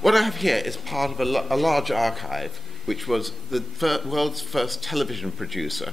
What I have here is part of a, a large archive, which was the fir- world's first television producer,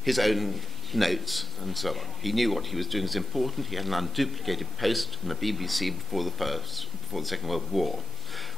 his own notes and so on. He knew what he was doing was important. He had an unduplicated post in the BBC before the first, before the Second World War.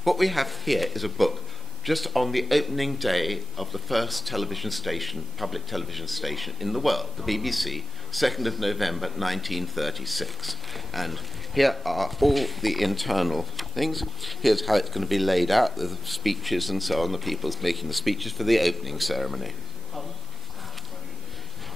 What we have here is a book just on the opening day of the first television station, public television station in the world, the BBC, 2nd of November 1936. And here are all the internal things. Here's how it's going to be laid out, the speeches and so on, the people's making the speeches for the opening ceremony.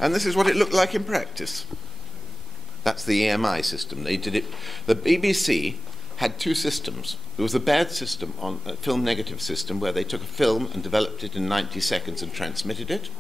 And this is what it looked like in practice. That's the EMI system. They did it. The BBC had two systems. There was a Baird system, on a film negative system, where they took a film and developed it in 90 seconds and transmitted it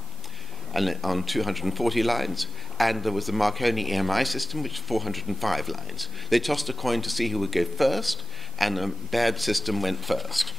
on 240 lines, and there was the Marconi EMI system, which is 405 lines. They tossed a coin to see who would go first, and the Baird system went first.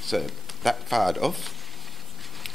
So that fired off,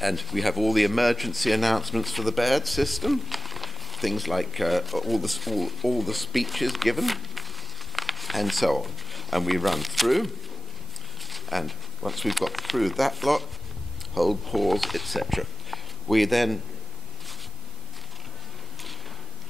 and we have all the emergency announcements for the Baird system, things like uh, all, the, all, all the speeches given, and so on. And we run through, and once we've got through that lot, hold, pause, etc. We then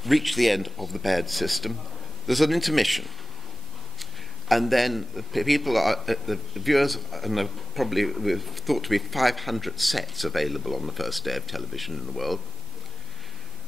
reach the end of the Baird system. There's an intermission. And then the people are, uh, the viewers, and probably we've thought to be 500 sets available on the first day of television in the world.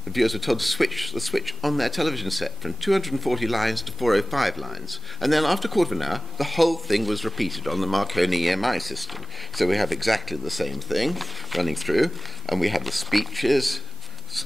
The viewers were told to switch the switch on their television set from 240 lines to 405 lines. And then after a quarter of an hour, the whole thing was repeated on the Marconi EMI system. So we have exactly the same thing running through, and we have the speeches,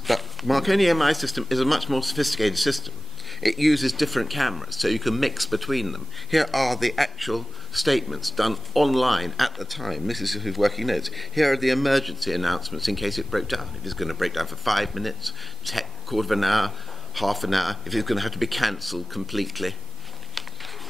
but Marconi EMI system is a much more sophisticated system. It uses different cameras, so you can mix between them. Here are the actual statements done online at the time. This is who's working notes. Here are the emergency announcements in case it broke down. If it's going to break down for five minutes, ten, quarter of an hour, half an hour, if it's going to have to be cancelled completely.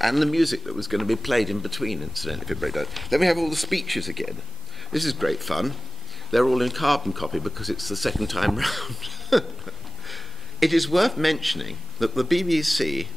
And the music that was going to be played in between, incidentally, if it broke down. Then we have all the speeches again. This is great fun. They're all in carbon copy because it's the second time round. it is worth mentioning that the BBC,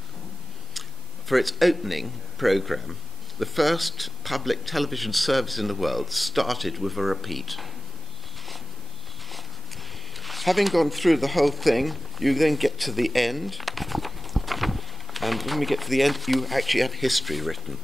for its opening programme, the first public television service in the world started with a repeat. Having gone through the whole thing, you then get to the end, and when we get to the end, you actually have history written.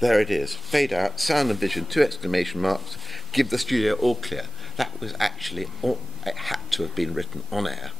There it is. Fade out, sound and vision, two exclamation marks, give the studio all clear. That was actually, all, it had to have been written on air.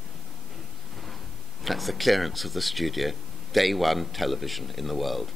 That's the clearance of the studio. Day one television in the world.